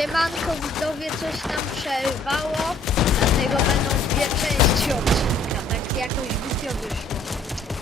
Siemanko widzowie, coś nam przerwało, dlatego będą dwie części odcinka, tak jakoś głupio wyszło.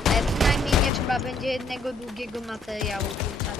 Ale przynajmniej nie trzeba będzie jednego długiego materiału wrzucać.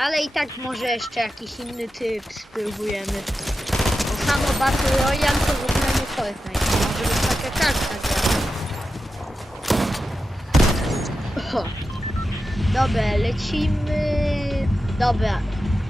Ale i tak może jeszcze jakiś inny typ spróbujemy. Bo samo Battle Royale to w ogóle nie Fortnite, może być taka karta gra. Dobra, lecimy. Dobra,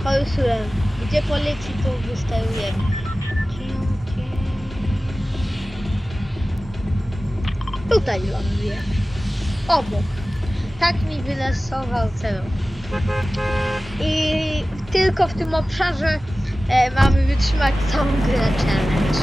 korysuję. Gdzie poleci, to wystarujemy. Tutaj ląduję. Obok. Tak mi wylosował cel. I tylko w tym obszarze e, mamy wytrzymać całą grę challenge.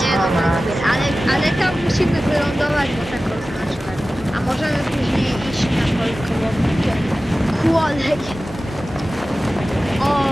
Nie no, tak, ale, ale tam musimy wylądować, bo tak oznaczone. A możemy później. Kłolek. O,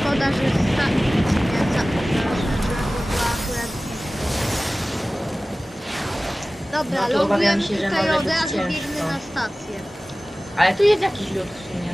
szkoda, że blisko. Dobra, No lądujemy się, tutaj od razu biegnę na stację. Ale tu jest jakiś lód w sumie.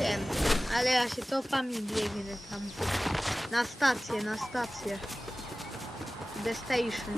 Wiem, ale ja się cofam i biegnę tam. Na stację, na stację. The station.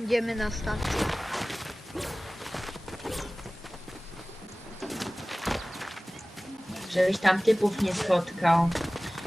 Idziemy na stację. Żebyś tam typów nie spotkał.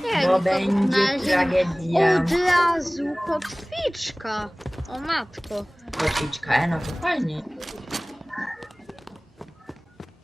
Nie, Bo będzie tragedia. Od razu kotwiczka. O matko. Kotwiczka, e, no to fajnie.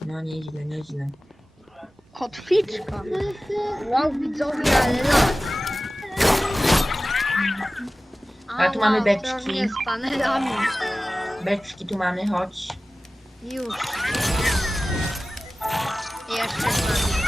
No nieźle, nieźle. Kotwiczka. Wow, widzowie, ale lat. A tu mamy beczki. z panelami. Beczki tu mamy, chodź. Już. Jeszcze Rabbit.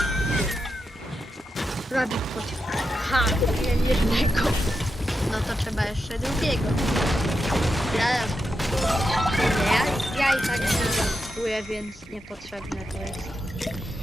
Rabbit pociąg. Ha, kupiłem jednego. No to trzeba jeszcze drugiego. Zaraz. Ja, ja i tak nie więc niepotrzebne to jest.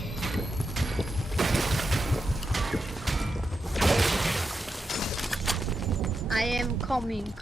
I am coming.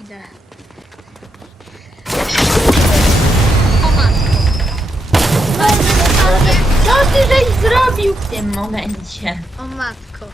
Idę. O matko. Co ty żeś zrobił w tym momencie? O matko.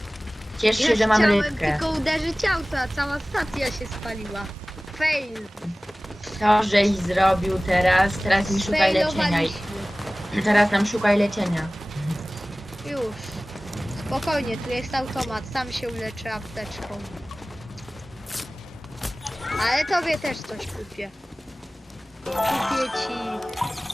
Ciesz się, że mam chciałem rybkę. tylko uderzyć auto, a cała stacja się spaliła. Fail. Co żeś zrobił teraz? Teraz mi szukaj leczenia. Failowaliśmy. Teraz nam szukaj leczenia. Już. Spokojnie, tu jest automat, sam się uleczy apteczką. Ale tobie też coś kupię. Kupię ci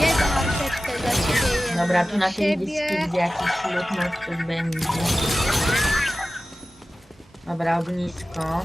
jedną apteczkę dla ciebie, jedną Dobra, tu dla na tej siebie. jakiś lód coś będzie. Dobra, ognisko.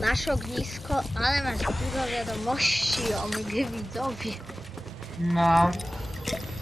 Masz ognisko, ale masz dużo wiadomości o mnie widzowie. No,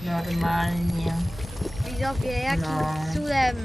normalnie. Widzowie, jakim No. cudem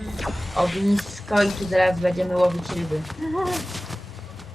Ognisko i tu zaraz będziemy łowić ryby.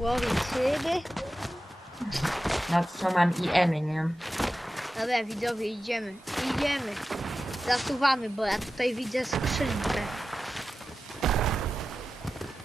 łowić ryby? No co mam i emy, nie? Dobra, widzowie, idziemy, idziemy. Zasuwamy, bo ja tutaj widzę skrzynkę.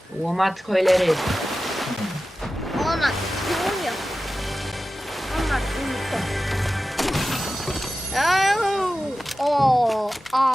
Łomatko ile ryb.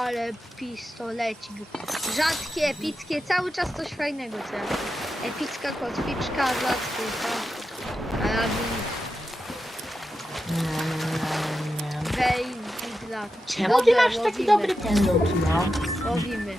Ale pistolecik. Rzadkie, epickie, cały czas coś fajnego trafi. Epicka kotwiczka, rzadkie, to. Karabin. Baby Black. Czemu ty masz taki dobry ten lód, no? Łowimy.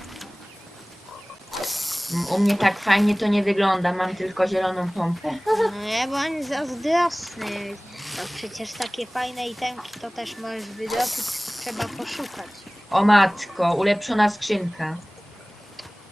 U mnie tak fajnie to nie wygląda, mam tylko zieloną pompę. No nie bądź zazdrosny. No przecież takie fajne itemki to też możesz wydobyć, trzeba poszukać. O matko, ulepszona skrzynka.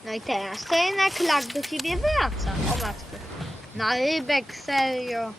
No i teraz to jednak lak do ciebie wraca. O matko. Na rybek, serio.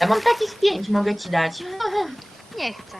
Ja mam takich pięć, mogę ci dać. Nie chcę.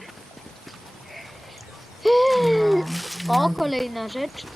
No. O, kolejna rzecz.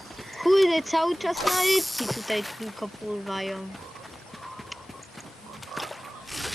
Kurde, cały czas na rybki tutaj tylko pływają.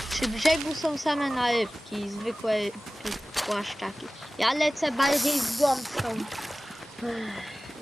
Przy brzegu są same na rybki, zwykłe rybki, płaszczaki. Ja lecę bardziej w głąb tą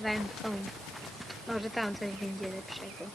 wędką. Może tam coś będzie lepszego.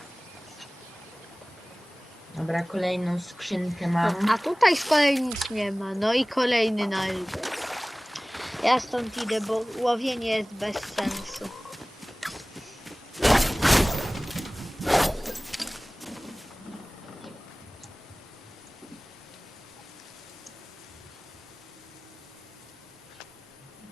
Dobra, kolejną skrzynkę mam. A tutaj z kolei nic nie ma. No i kolejny na rybę. Ja stąd idę, bo łowienie jest bez sensu.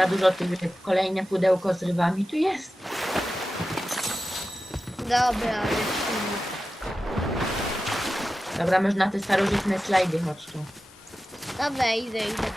Za dużo tych ryb. Kolejne pudełko z rybami tu jest. Dobra, lecimy. Dobra, można te starożytne slajdy, chodź tu. Dobra, idę, idę.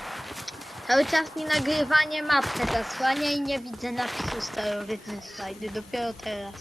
Cały czas mi nagrywanie mapkę zasłania i nie widzę napisu starożytne slajdy. Dopiero teraz.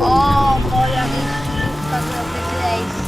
O, moja wyświadka zrobię Grace.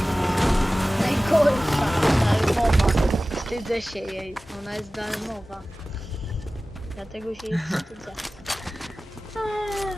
Najgorsza, darmowa. Wstydzę się jej. Ona jest darmowa dlatego się jej wstydzę. Eee.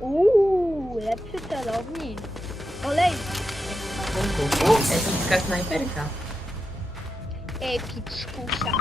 Uuu, lepszy celownik. Olej. Bum, bum, bum. Epicka snajperka. Epicz kusa.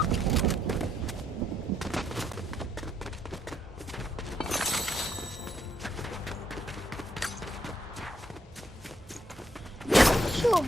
Шум.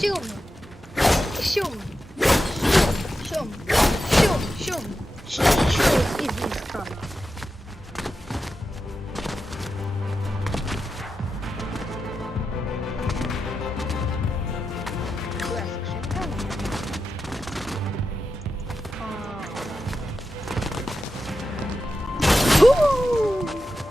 Шум. Шум. Шум. Шум. Шум. Шум. Шум. Шум. Шум. Шум. Шум. Шум.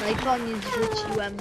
No i koniec rzuciłem.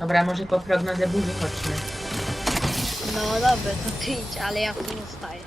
Dobra, może po prognozę burzy chodźmy. No dobra, to ty idź, ale ja tu zostaję.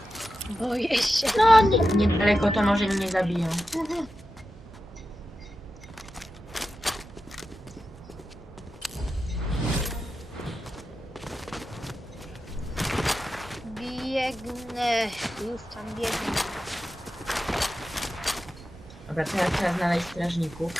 Boję się. No, nie, niedaleko to może mnie zabiją. Biegnę. Już tam biegnę. Dobra, teraz trzeba znaleźć strażników.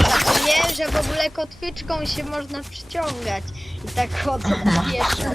Zapomniałem, że w ogóle kotwyczką się można przyciągać. I tak chodzę na pieszo.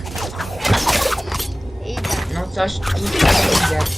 Idę. No coś tu widać.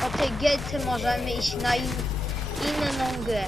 Po tej gierce możemy iść na in, inną grę.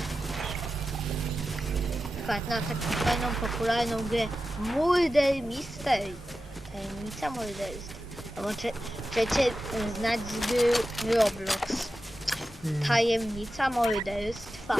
Na taką fajną, popularną grę Murder Mystery. Tajemnica morderstwa. Albo czy, chcecie znać z gry Roblox. Hmm. Tajemnica morderstwa.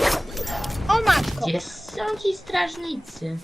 O matko! Gdzie są ci strażnicy?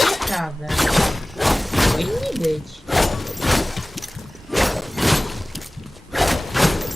Ciekawe. Powinni być.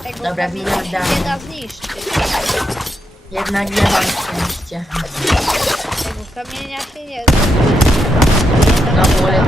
Tego Dobra, zmieniam nie da zniszczyć. Jednak nie mam szczęścia. Tego kamienia się nie da. No, bo na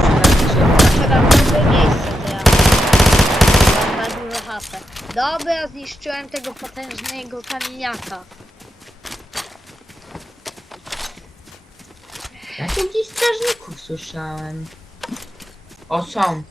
Trzeba. Mam dużo HP. Dobra, zniszczyłem tego potężnego kamieniaka. Ja tu gdzieś strażników słyszałem. O, są.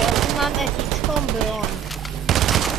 Ja tu mam epicką broń.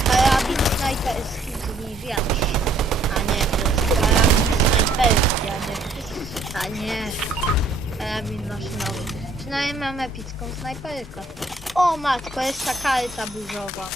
Karabin snajperski z wiatr. A nie, to jest karabin snajperski, a nie... A nie... Karabin maszynowy. Przynajmniej mam epicką snajperkę. O matko, jest ta karta burzowa.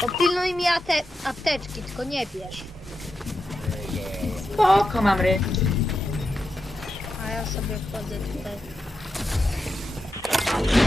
Popilnuj mi ate apteczki, tylko nie bierz. Spoko, mam. A ja sobie wchodzę tutaj.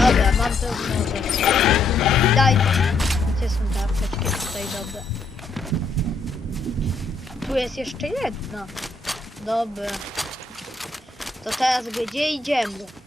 Dobra, mam to noże. Daj. Gdzie są te apteczki tutaj dobre? Tu jest jeszcze jedna. Dobra. To teraz gdzie idziemy?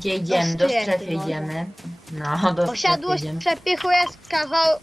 Gdzie idziemy? Do strefy może. idziemy. No, do Posiadłość strefy idziemy. przepychu jest kawał...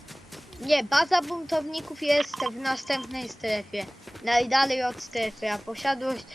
Nie, baza buntowników jest w następnej strefie. Najdalej od strefy, a posiadłość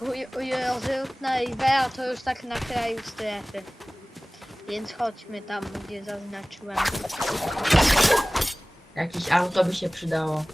rozrzutna Rivera to już tak na kraju strefy. Więc chodźmy tam, gdzie zaznaczyłem. Jakieś auto by się przydało.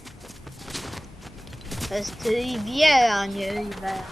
To jest Riviera, nie Rivera.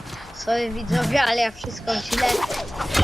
Sorry widzowie, ale ja wszystko źle,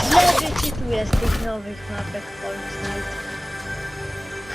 źle wyczytuję z tych nowych mapek Fortnite.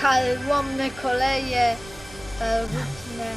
Karłomne koleje, starożytne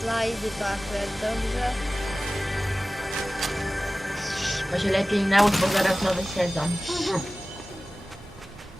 slajdy, to akurat dobrze. To się lepiej naucz, bo zaraz nowy sezon.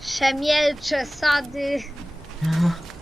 Przemielcze sady.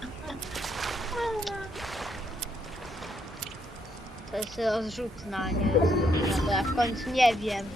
To jest rozrzutna, nie rozrzutna, ja w końcu nie wiem.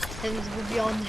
Jestem zgubiony.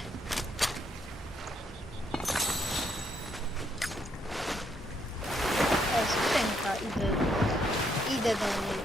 O, skrzynka, idę. Idę do niej.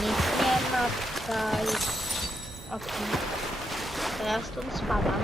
Nic nie ma tutaj. Okej. Teraz stąd spadam.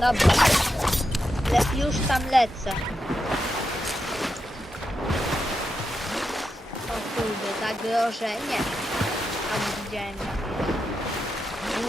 Dobra. Le już tam lecę. O kurde, zagrożenie. A widziałem jakieś.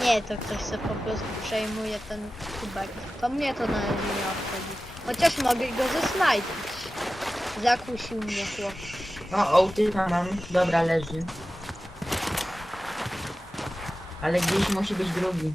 Nie, to ktoś sobie po prostu przejmuje ten kubek. To mnie to na razie nie obchodzi. Chociaż mogę go zesnajpić. Zakusił mnie chłop. O, ołtyka mam. Dobra, leży. Ale gdzieś musi być drugi.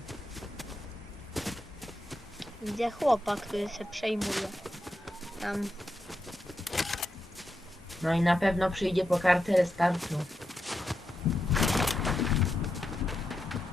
Widzę chłopa, który się przejmuje. Tam No i na pewno przyjdzie po kartę restartu.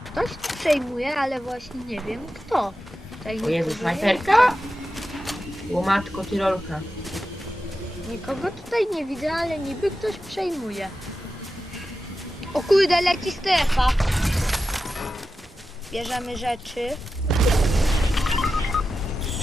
ktoś tu przejmuje, ale właśnie nie wiem kto. Tutaj O Jezu, nikogo snajperka? Łomatko, tyrolka. Nikogo tutaj nie widzę, ale niby ktoś przejmuje. O kurde, leci strefa. Bierzemy rzeczy.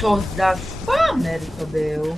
Co za spamer to był?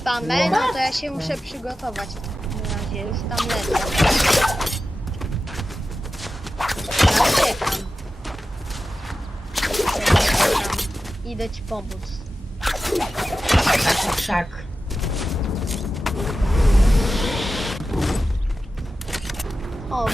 Spamer, no to ja się muszę przygotować. Na razie już tam lecę. Ja uciekam. Uciekam. Idę ci pomóc. Taki krzak. O,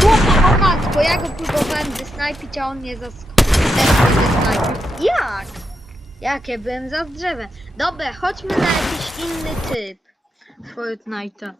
chłopak, o matko, ja go próbowałem zesnajpić, a on mnie zaskoczył. Jak? Jakie byłem za drzewem. Dobra, chodźmy na jakiś inny typ Fortnite'a.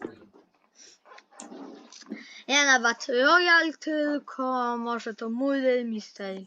Nie na Battle Royale, tylko może to Murder Mystery.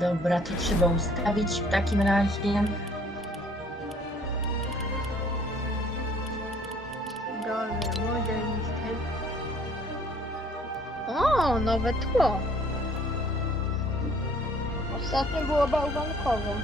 Dobra, to trzeba ustawić w takim razie. Dobra, Murder Mystery. O, nowe tło. Ostatnio było bałwankowe.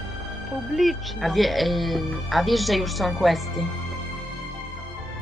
Publiczne. A, wie, y, a wiesz, że już są questy?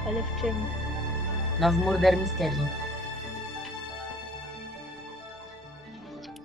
Ale w czym? No w Murder Mystery.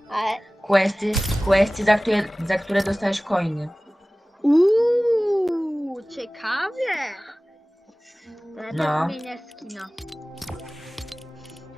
Ale... Questy, questy za, które, za które dostajesz coiny. Uuu, ciekawie. No. no. skina.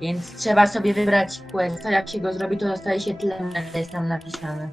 Więc trzeba sobie wybrać questa. Jak się go zrobi, to dostaje się tyle, ile jest tam napisane.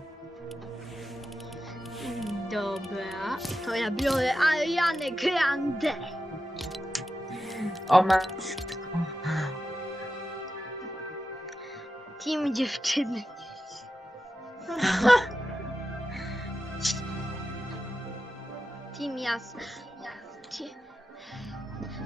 Dobra, to ja biorę Ariane Grande. O matko. Team dziewczyny. Team jasna.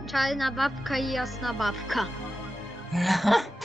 Czarna babka i jasna babka.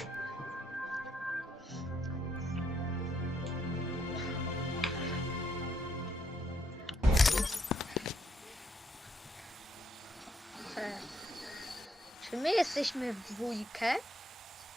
Czy my jesteśmy w dwójkę?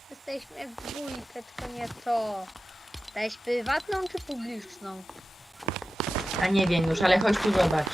Jesteśmy w dwójkę, tylko nie to. Dałeś prywatną czy publiczną? A nie wiem już, ale chodź tu zobacz.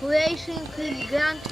Duration Clip Grant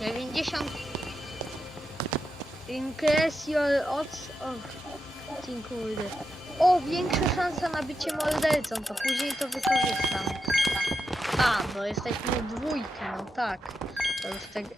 90 Increase your odds of... Kurde. O, większa szansa na bycie mordercą, to później to wykorzystam. A, bo jesteśmy w dwójkę, no tak. To już te, te,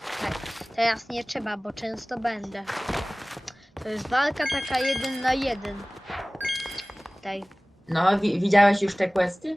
teraz nie trzeba, bo często będę. To jest walka taka jeden na jeden. Tutaj. No, wi widziałeś już te questy?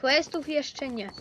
Questów jeszcze nie. No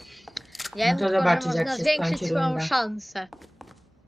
Wiem to że jak można się zwiększyć skończy swoją runda. szansę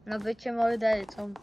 na bycie mordercą.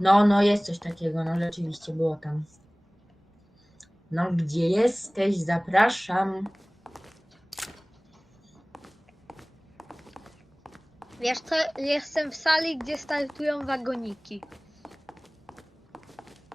No, no jest coś takiego, no rzeczywiście było tam. No, gdzie jesteś? Zapraszam. Wiesz co, jestem w sali, gdzie startują wagoniki.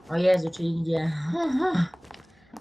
O Jezu, czyli gdzie?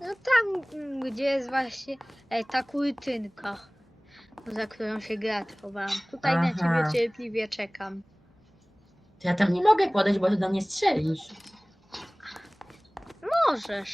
No tam, mm, gdzie jest właśnie ej, ta kurtynka, za którą się gra chowałam. Tutaj na Aha. ciebie cierpliwie czekam. To ja tam nie mogę podejść, bo ty do mnie strzelisz. Możesz.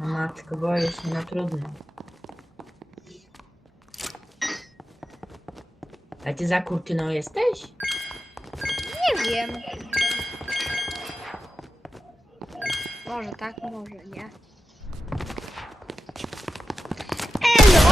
No matko, boję się, no trudno. A ty za kurtyną jesteś? Nie wiem. Może tak, może nie. Elo!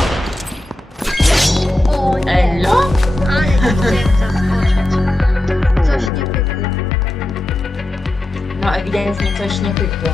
O nie! Elo? Ale chciałem zaskoczyć. Coś nie pykło. No ewidentnie coś nie pykło.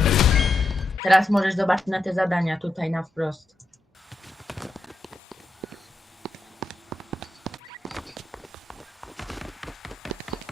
Teraz możesz zobaczyć na te zadania tutaj na wprost.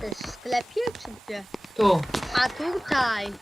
To jest w Tu. A tutaj.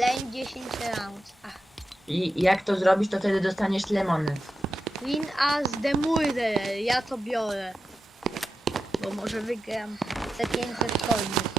Lane 10 rounds. Ach. I jak to zrobisz, to wtedy dostaniesz lemony. Win as the murderer. Ja to biorę. Bo może wygram te 500 coinów.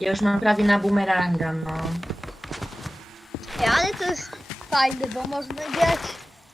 Ja już mam prawie na bumeranga, no. Ale to jest fajne, bo można grać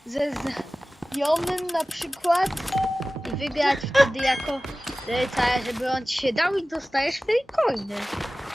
ze znajomym na przykład i wygrać wtedy jako rycerz, żeby on ci się dał i dostajesz free coiny.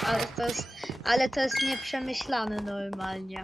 Ale to jest, ale to jest nieprzemyślane normalnie.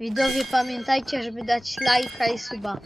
Widzowie pamiętajcie, żeby dać lajka i suba.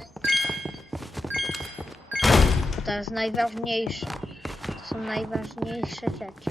To jest najważniejsze. To są najważniejsze rzeczy.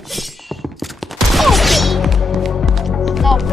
Znowu.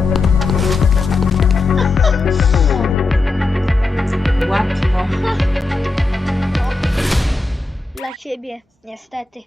Dla ciebie, niestety.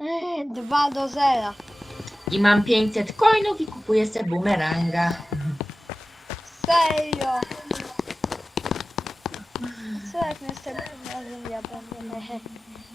Ech, 2 do 0. I mam 500 coinów i kupuję sobie bumeranga. Serio. Co jak następnym razem ja będę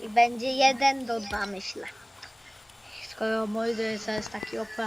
I będzie 1 do 2 myślę. Skoro mój jest taki OP.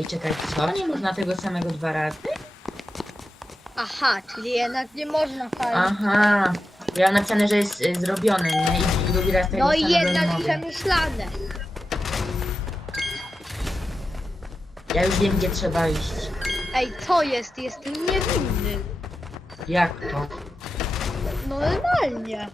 Ej, czekaj, co? Nie można tego samego dwa razy? Aha, czyli jednak nie można fajnie. Aha. Ja mam napisane, że jest y, zrobiony, nie? I drugi raz tego No i samego nie jednak mogę. przemyślane. Ja już wiem, gdzie trzeba iść. Ej, co jest? Jestem niewinny. Jak to? Normalnie.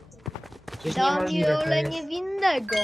Przecież Dał mi niemożliwe to rolę jest. niewinnego.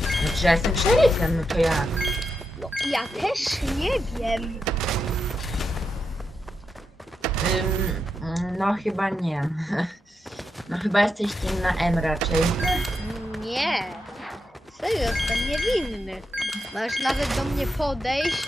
No przecież ja jestem szeryfem, no to jak? Ja też nie wiem. Ym, no chyba nie. No chyba jesteś tym na M raczej. Nie. Serio, jestem niewinny. Możesz nawet do mnie podejść.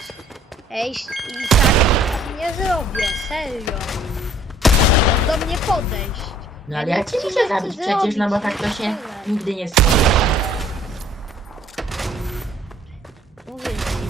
Ej, i tak nie zrobię. Serio. Do mnie podejść. No ale Ja cię ci muszę zabić przecież, no bo tak to się nigdy nie skończy. Mówię ci.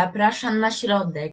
Zapraszam na środek.